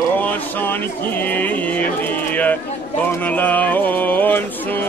Όσον Κύριε των λαών σου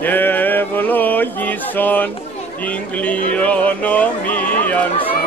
και ευλόγησον την κληρονομία σου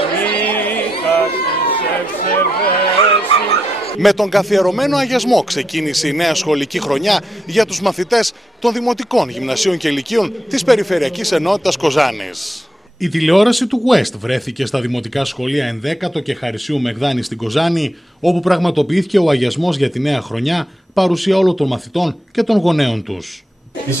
Βήκα της ευσεβέσης Με τον καθιερωμένο αγιασμό ξεκίνησε η νέα σχολική χρονιά για τους μαθητές των Δημοτικών Γυμνασίων και Λυκείων της Περιφερειακής Ενότητας Κοζάνης. Η τηλεόραση του West βρέθηκε στα δημοτικά σχολεία Ενδέκατο και Χαρισίου Μεγδάνη στην Κοζάνη, όπου πραγματοποιήθηκε ο αγιασμός για τη νέα χρονιά, παρουσία όλων των μαθητών και των γονέων τους. τις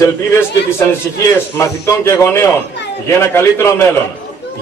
ελπίδες και τις ανησυχίες μαθητών και γονέων για ένα καλύτερο μέλλον,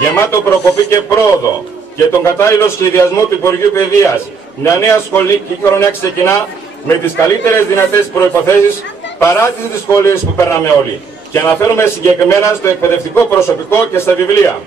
γεμάτο προκοπή και πρόοδο και τον κατάλληλο σχεδιασμό του Υπουργείου Παιδείας. Μια νέα σχολική χρονιά ξεκινά με τις καλύτερες δυνατές προϋποθέσεις παρά τις δυσκολίες που περνάμε όλοι. Και αναφέρομαι συγκεκριμένα στο εκπαιδευτικό προσωπικό και στα βιβλία.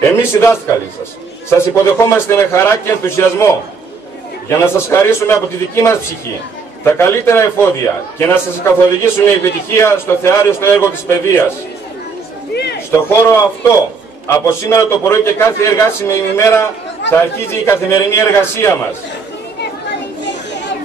Εμείς οι δάσκαλοι σας, σας υποδεχόμαστε με χαρά και ενθουσιασμό για να σας χαρίσουμε από τη δική μας ψυχή τα καλύτερα εφόδια και να σας καθοδηγήσουμε η επιτυχία στο θεάριο στο έργο της παιδείας. Στο χώρο αυτό, από σήμερα το πρωί και κάθε εργάσιμη ημέρα θα αρχίζει η καθημερινή εργασία μας.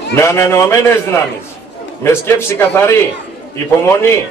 Με ανανεωμένες δυνάμεις, με σκέψη καθαρή, υπομονή,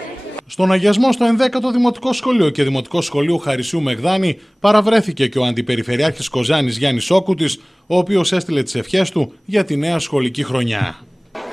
Στον αγιασμό στο 11ο Δημοτικό Σχολείο και Δημοτικό Σχολείο Χαρισίου Μεγδάνη παραβρέθηκε και ο Αντιπεριφερειάρχης Κοζάνης Γιάννης Όκουτης, ο οποίος έστειλε τις ευχές του για τη νέα σχολική χρονιά.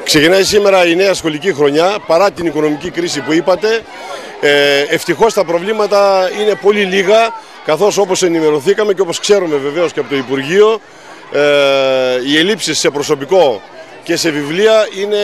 Ξεκινάει σήμερα η νέα σχολική χρονιά παρά την οικονομική κρίση που είπατε. Ε, ευτυχώς τα προβλήματα είναι πολύ λίγα καθώς όπως ενημερωθήκαμε και όπως ξέρουμε βεβαίως και από το Υπουργείο ε, οι ελλείψεις σε προσωπικό και σε βιβλία είναι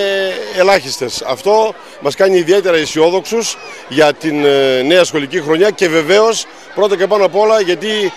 ελάχιστες. Αυτό μας κάνει ιδιαίτερα αισιόδοξους για την ε, νέα σχολική χρονιά και βεβαίως πρώτα και πάνω απ' όλα γιατί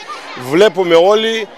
βλέπουμε όλοι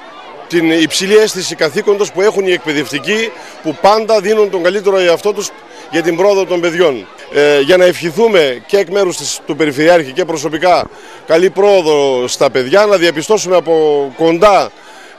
την υψηλή αίσθηση καθήκοντος που έχουν οι εκπαιδευτικοί που πάντα δίνουν τον καλύτερο εαυτό τους για την πρόοδο των παιδιών. Ε, για να ευχηθούμε και εκ μέρους της, του Περιφερειάρχη και προσωπικά καλή πρόοδο στα παιδιά, να διαπιστώσουμε από κοντά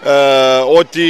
ε, ότι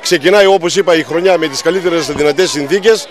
ξεκινάει όπως είπα η χρονιά με τις καλύτερες δυνατές συνθήκες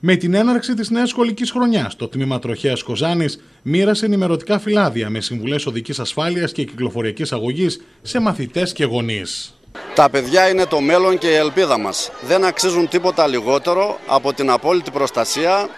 Με την έναρξη της νέας σχολικής χρονιάς, το τμήμα Τροχέα Κοζάνης μοίρασε ενημερωτικά φυλάδια με συμβουλές οδικής ασφάλειας και κυκλοφοριακής αγωγής σε μαθητές και γονείς. Τα παιδιά είναι το μέλλον και η ελπίδα μας. Δεν αξίζουν τίποτα λιγότερο από την απόλυτη προστασία,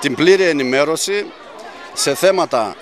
την πλήρη ενημέρωση σε θέματα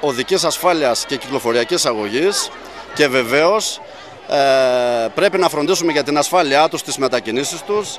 οδικής ασφάλειας και κυκλοφοριακής αγωγής και βεβαίως ε, πρέπει να φροντίσουμε για την ασφάλειά τους στις μετακινήσεις τους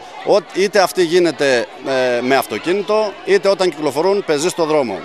είτε αυτή γίνεται ε, με αυτοκίνητο είτε όταν κυκλοφορούν πεζοί στο δρόμο.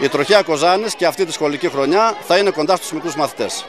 Η τροχιά Κοζάνης και αυτή τη σχολική χρονιά θα είναι κοντά στους μικρούς μαθητές.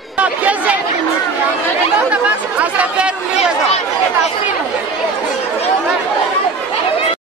Hasta ver un libro.